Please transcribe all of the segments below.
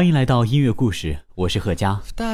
欢迎来到音乐故事，我是贺佳。周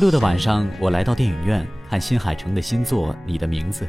六的晚上，我来到电影院看新海诚的新作《你的名字》。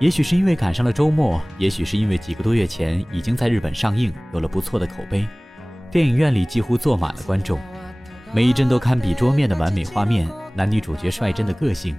也许是因为赶上了周末，也许是因为几个多月前已经在日本上映，有了不错的口碑。电影院里几乎坐满了观众，每一帧都堪比桌面的完美画面，男女主角率真的个性，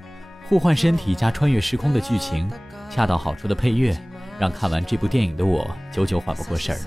互换身体加穿越时空的剧情，恰到好处的配乐，让看完这部电影的我久久缓不过神儿。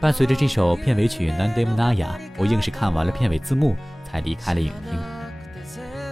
伴随着这首片尾曲《Nandem Naya》，我硬是看完了片尾字幕才离开了影厅。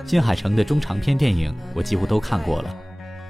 新海诚的中长篇电影我几乎都看过了。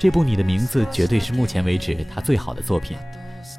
这部《你的名字》绝对是目前为止他最好的作品，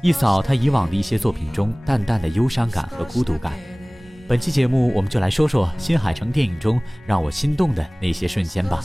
一扫他以往的一些作品中淡淡的忧伤感和孤独感。本期节目我们就来说说新海诚电影中让我心动的那些瞬间吧。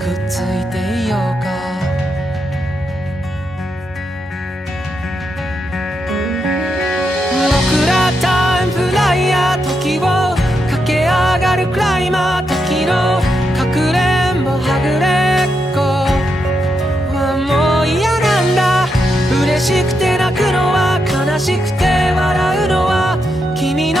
悲しくて笑うのは君の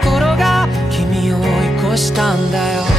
心が君を追い越したんだよ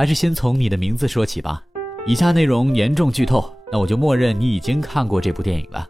还是先从你的名字说起吧。以下内容严重剧透，那我就默认你已经看过这部电影了。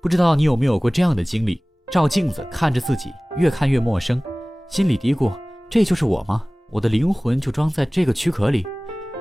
不知道你有没有过这样的经历：照镜子，看着自己，越看越陌生，心里嘀咕：“这就是我吗？我的灵魂就装在这个躯壳里，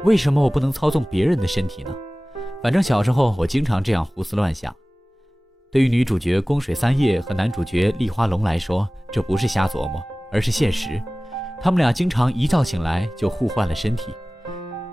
为什么我不能操纵别人的身体呢？”反正小时候我经常这样胡思乱想。对于女主角宫水三叶和男主角立花龙来说，这不是瞎琢磨，而是现实。他们俩经常一觉醒来就互换了身体，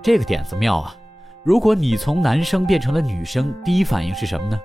这个点子妙啊！如果你从男生变成了女生，第一反应是什么呢？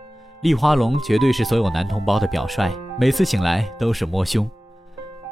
丽花龙绝对是所有男同胞的表率，每次醒来都是摸胸。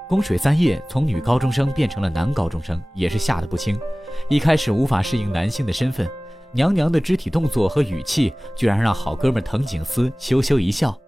宫水三叶从女高中生变成了男高中生，也是吓得不轻。一开始无法适应男性的身份，娘娘的肢体动作和语气，居然让好哥们藤井司羞羞一笑。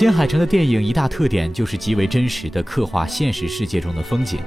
新海诚的电影一大特点就是极为真实的刻画现实世界中的风景。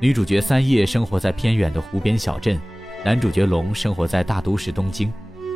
女主角三叶生活在偏远的湖边小镇，男主角龙生活在大都市东京，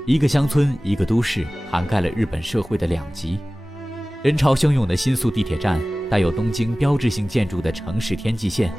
一个乡村，一个都市，涵盖了日本社会的两极。人潮汹涌的新宿地铁站，带有东京标志性建筑的城市天际线，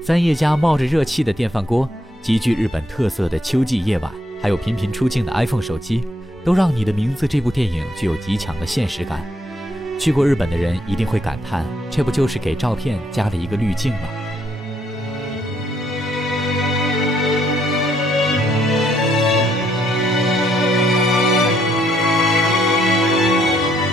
三叶家冒着热气的电饭锅，极具日本特色的秋季夜晚，还有频频出镜的 iPhone 手机，都让你的名字这部电影具有极强的现实感。去过日本的人一定会感叹：这不就是给照片加了一个滤镜吗？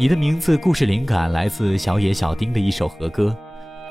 你的名字故事灵感来自小野小町的一首和歌，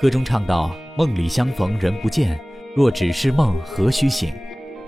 歌中唱到：“梦里相逢人不见，若只是梦何须醒？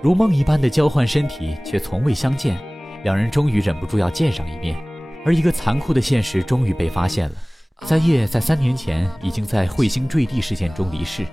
如梦一般的交换身体，却从未相见。两人终于忍不住要见上一面，而一个残酷的现实终于被发现了。三叶在三年前已经在彗星坠地事件中离世，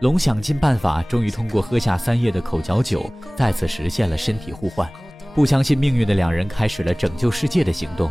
龙想尽办法，终于通过喝下三叶的口角酒，再次实现了身体互换。不相信命运的两人开始了拯救世界的行动。”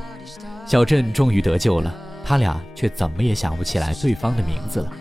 小镇终于得救了，他俩却怎么也想不起来对方的名字了。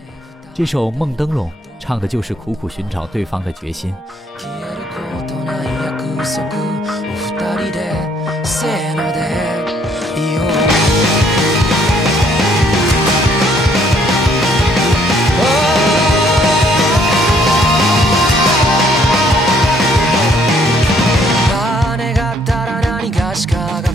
这首《梦灯笼》唱的就是苦苦寻找对方的决心。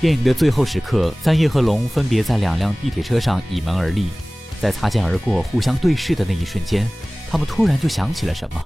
电影的最后时刻，三叶和龙分别在两辆地铁车上倚门而立，在擦肩而过、互相对视的那一瞬间，他们突然就想起了什么。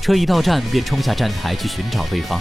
车一到站，便冲下站台去寻找对方。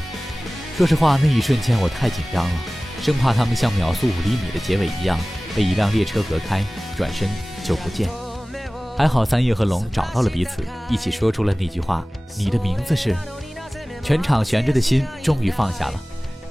说实话，那一瞬间我太紧张了，生怕他们像秒速五厘米的结尾一样，被一辆列车隔开，转身。久不见，还好三叶和龙找到了彼此，一起说出了那句话：“你的名字是。”全场悬着的心终于放下了，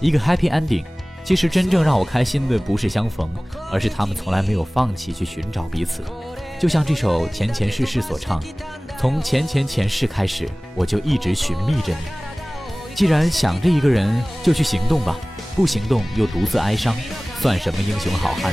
一个 Happy Ending。其实真正让我开心的不是相逢，而是他们从来没有放弃去寻找彼此。就像这首《前前世世》所唱：“从前前前世开始，我就一直寻觅着你。既然想着一个人，就去行动吧，不行动又独自哀伤，算什么英雄好汉？”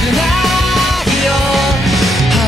ないよ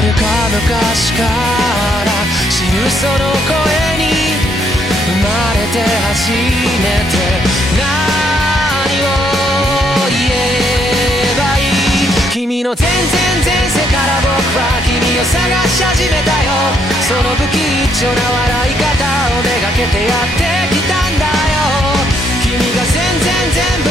るか昔から知るその声に生まれて初めて何を言えばいい君の全然前世から僕は君を探し始めたよその不器一な笑い方を出がけてやってきたんだよ君が全然全部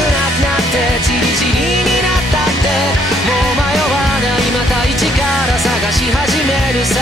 なくなってじりじりにし始めるさ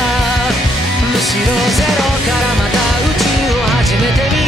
むしろゼロからまた宇宙を始めてみる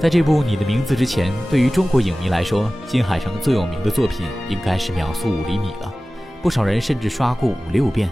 在这部《你的名字》之前，对于中国影迷来说，新海诚最有名的作品应该是《秒速五厘米》了。不少人甚至刷过五六遍。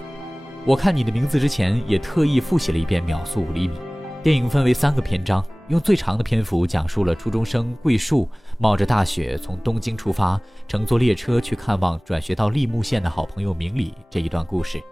我看《你的名字》之前，也特意复习了一遍《秒速五厘米》。电影分为三个篇章，用最长的篇幅讲述了初中生桂树冒着大雪从东京出发，乘坐列车去看望转学到立木县的好朋友明里这一段故事。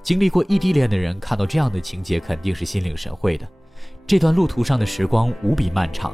经历过异地恋的人看到这样的情节，肯定是心领神会的。这段路途上的时光无比漫长，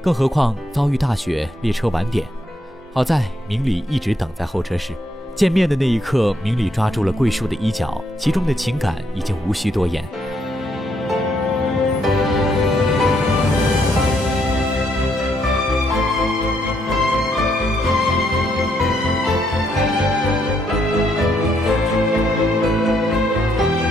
更何况遭遇大雪，列车晚点。好在明里一直等在候车室，见面的那一刻，明里抓住了桂树的衣角，其中的情感已经无需多言。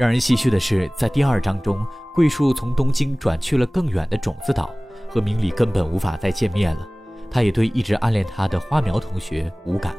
让人唏嘘的是，在第二章中，桂树从东京转去了更远的种子岛，和明里根本无法再见面了。他也对一直暗恋他的花苗同学无感。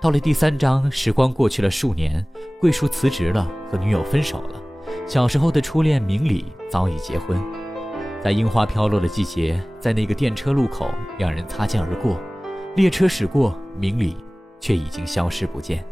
到了第三章，时光过去了数年，桂树辞职了，和女友分手了。小时候的初恋明里早已结婚。在樱花飘落的季节，在那个电车路口，两人擦肩而过，列车驶过，明里却已经消失不见。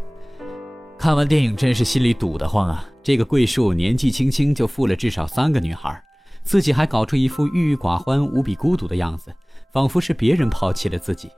看完电影真是心里堵得慌啊！这个桂树年纪轻轻就负了至少三个女孩，自己还搞出一副郁郁寡欢、无比孤独的样子，仿佛是别人抛弃了自己。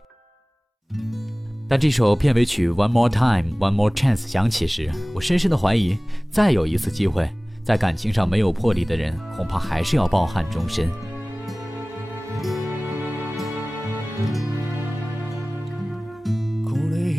但这首片尾曲《One More Time, One More Chance》响起时，我深深的怀疑：再有一次机会，在感情上没有魄力的人，恐怕还是要抱憾终身。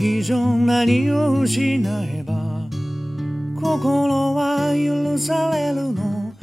以上何を失えば心は許されるの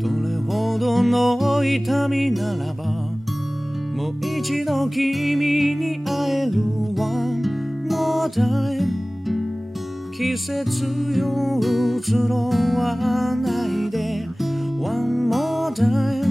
どれほどの痛みならばもう一度君に会える One more time 季節よ移ろわないで One more time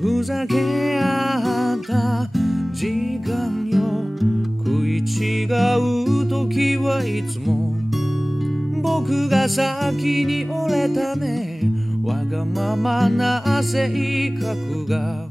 ふざけ合った時間よ違う時はいつも僕が先に折れたねわがままな性格が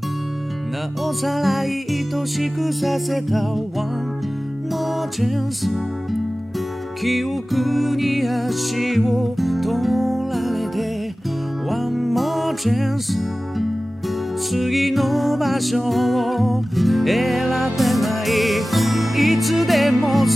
なおさら愛しくさせた One more chance 記憶に足を取られて One more chance 次の場所を選べ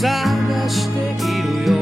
探しているよ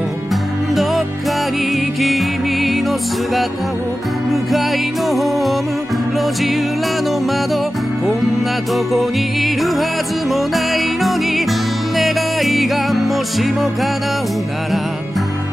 どっかに君の姿を向かいのホーム路地裏の窓こんなとこにいるはずもないのに願いがもしも叶うなら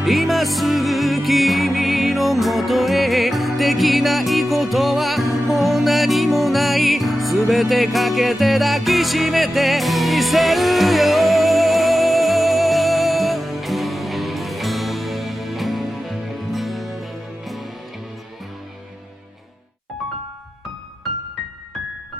今すぐ君のもとへできないことはもう何もない全てかけて抱きしめてみせるよ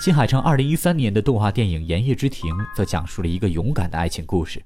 新海诚2013年的动画电影《炎夜之亭》则讲述了一个勇敢的爱情故事。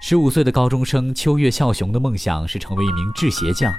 十五岁的高中生秋月孝雄的梦想是成为一名制鞋匠，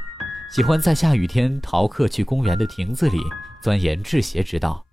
喜欢在下雨天逃课去公园的亭子里钻研制鞋之道。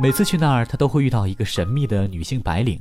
每次去那儿，他都会遇到一个神秘的女性白领。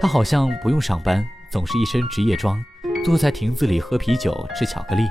她好像不用上班，总是一身职业装，坐在亭子里喝啤酒、吃巧克力。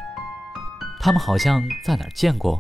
他们好像在哪儿见过？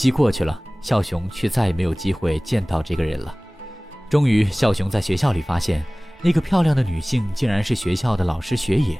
机过去了，孝雄却再也没有机会见到这个人了。终于，孝雄在学校里发现，那个漂亮的女性竟然是学校的老师雪野。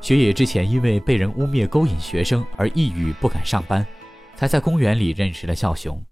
雪野之前因为被人污蔑勾引学生而抑郁，不敢上班，才在公园里认识了孝雄。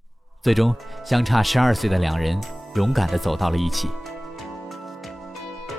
最终，相差十二岁的两人勇敢地走到了一起。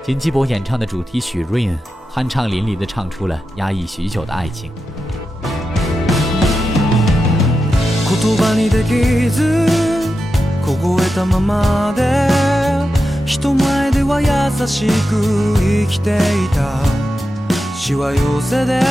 金基博演唱的主题曲《Rain》，酣畅淋漓地唱出了压抑许久的爱情。言葉にできず凍えたままで人前では優しく生きていたしわ寄せで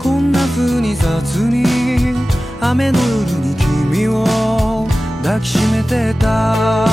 こんな風に雑に雨の夜に君を抱きしめてた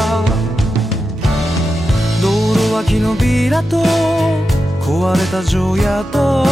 道路脇のビラと壊れた乗屋と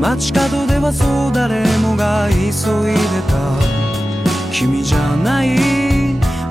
街角ではそう誰もが急いでた君じゃない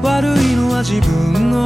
悪いのは自分の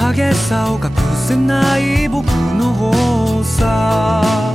激しさを隠せない僕の方さ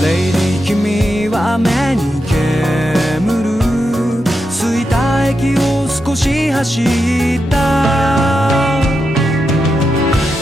レイディ君は目に煙る着いた駅を少し走った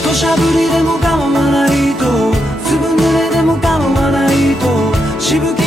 土砂降りでも構わないとずぶ濡れでも構わないとしぶき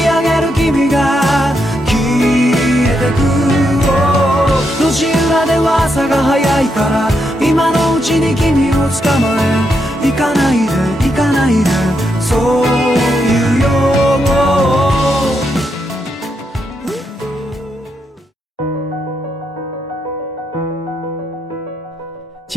七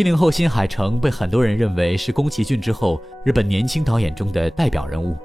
零后新海诚被很多人认为是宫崎骏之后日本年轻导演中的代表人物，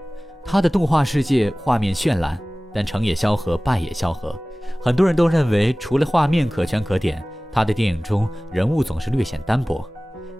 他的动画世界画面绚烂，但成也萧何败也萧何，很多人都认为除了画面可圈可点。他的电影中人物总是略显单薄，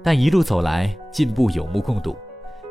但一路走来进步有目共睹。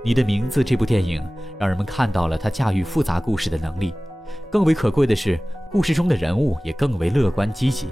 你的名字这部电影让人们看到了他驾驭复杂故事的能力，更为可贵的是，故事中的人物也更为乐观积极。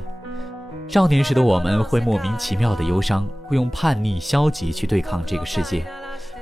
少年时的我们会莫名其妙的忧伤，会用叛逆消极去对抗这个世界，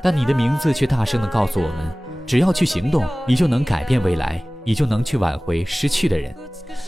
但你的名字却大声地告诉我们：只要去行动，你就能改变未来，你就能去挽回失去的人。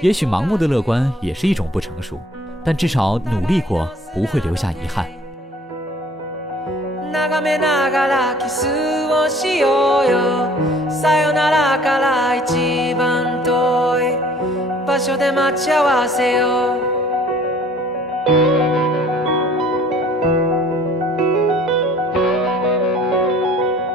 也许盲目的乐观也是一种不成熟。但至少努力过，不会留下遗憾。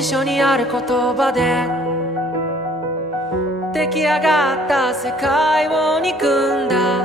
辞書にある言葉で出来上がった世界を憎んだ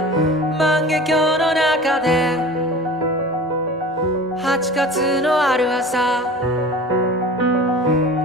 万華鏡の中で8月のある朝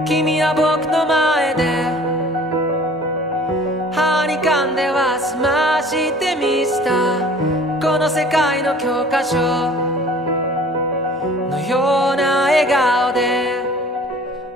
君は僕の前で歯に噛んでは済ましてみせたこの世界の教科書のような笑顔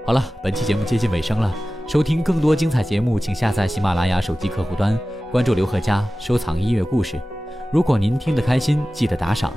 好了，本期节目接近尾声了。收听更多精彩节目，请下载喜马拉雅手机客户端，关注刘贺佳，收藏音乐故事。如果您听得开心，记得打赏。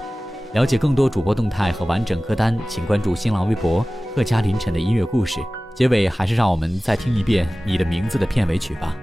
了解更多主播动态和完整歌单，请关注新浪微博“贺佳凌晨”的音乐故事。结尾还是让我们再听一遍《你的名字》的片尾曲吧。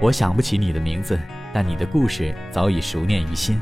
我想不起你的名字，但你的故事早已熟念于心。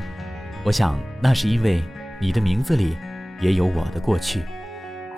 我想那是因为你的名字里也有我的过去。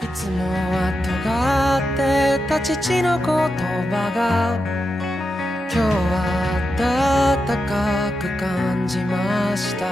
いつもは尖ってた父の言葉が今日は暖かく感じました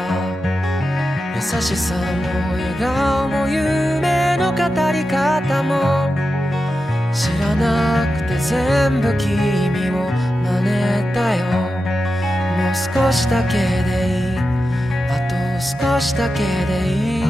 優しさも笑顔も夢の語り方も知らなくて全部君を真似たよもう少しだけでいいあと少しだけでいい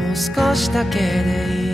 もう少しだけでいい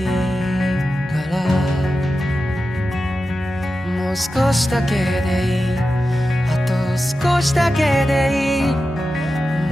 少しだけでいいあと少しだけでいい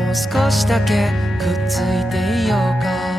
もう少しだけくっついていようか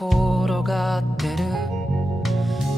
転がってる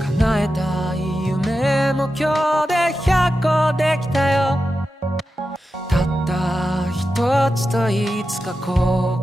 叶えたい夢も今日で100個できたよたった一つといつか交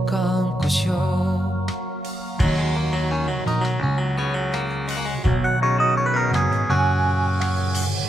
換故障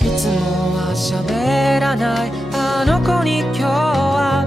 いつもは喋らないあの子に今日は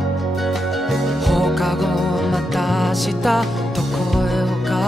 放課後また明日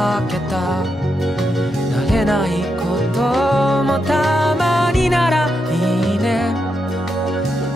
かけた慣れないこともたまにならいいね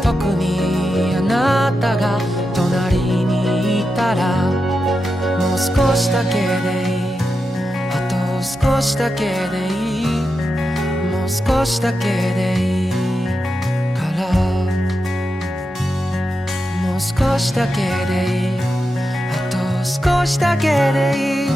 特にあなたが隣にいたらもう少しだけでいいあと少しだけでいいもう少しだけでいいからもう少しだけでいいあと少しだけでいい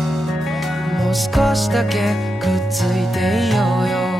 少しだけくっついていようよ